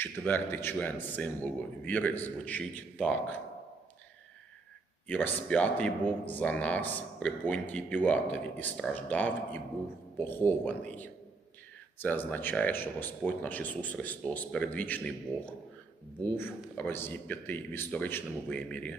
Четвертий член символу віри звучить так. І розп'ятий був за нас при Понтії Пілатові, і страждав, і був похований. Це означає, що Господь наш Ісус Христос, передвічний Бог, був розіп'ятий в історичному вимірі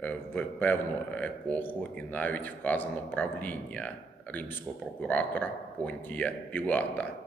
е, в певну епоху, і навіть вказано правління римського прокуратора Понтія Пілата.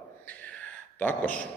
Також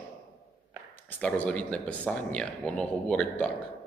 старозавітне писання воно говорить так: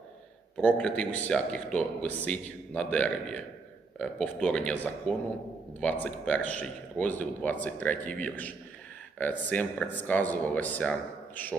проклятий усякий, хто висить на дереві. Е, Повторення закону, 21 розділ, 23 вірш. Е, Цим предсказувалося, що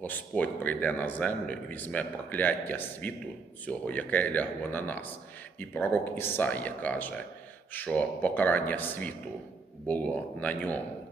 Господь прийде на землю і візьме прокляття світу цього, яке лягло на нас. І пророк Ісаїя каже, що покарання світу було на ньому.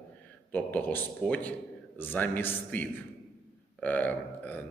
Тобто Господь замістив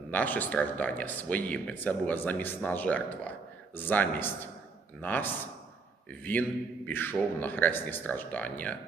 наші страждання своїми. Це була замісна жертва. Замість нас Він пішов на хресні страждання.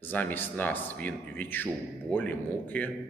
Замість нас він відчув болі, муки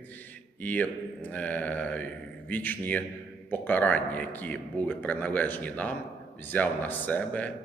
і е, вічні покарання, які були приналежні нам, взяв на себе,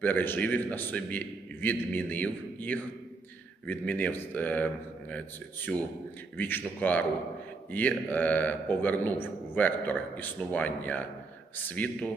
пережив їх на собі, відмінив їх, відмінив е, цю вічну кару і е, повернув вектор існування світу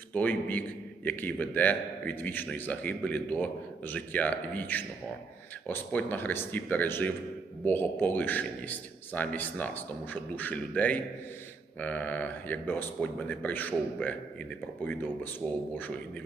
в той бік, який веде від вічної загибелі до життя вічного. Господь на хресті пережив богополишеність замість нас, тому що душі людей, е, якби Господь би не прийшов би і не проповідував би Слово Боже, і не,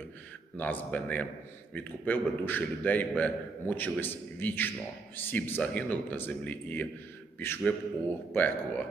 нас би не відкупив би, душі людей би мучились вічно. Всі б загинули б на землі і пішли б у пекло.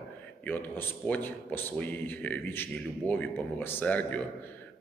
І от Господь по своїй вічній любові, по милосердю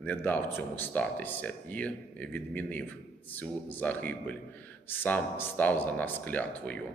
не дав цьому статися і відмінив цю загибель. Сам став за нас клятвою.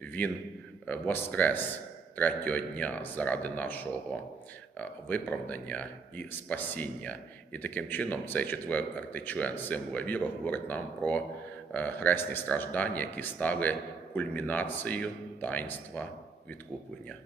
Він е, воскрес третього дня заради нашого е, виправдання і спасіння. І таким чином цей четвертий член символа віри говорить нам про е, хресні страждання, які стали кульмінацією таїнства відкуплення.